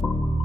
you